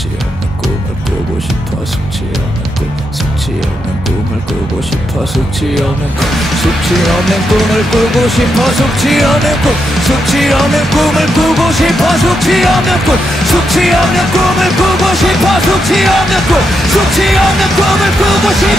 숙지 않는 꿈을 꾸고 싶어 숙지 않는 꿈 숙지 않는 꿈을 꾸고 싶어 숙지 않는 꿈 숙지 않는 꿈을 꾸고 싶어 숙지 않는 꿈 숙지 않는 꿈을 꾸고 싶어 숙지 않는 꿈 숙지 않는 꿈을 꾸고 싶어 숙지 않는 꿈 숙지 않는 꿈을 꾸고 싶어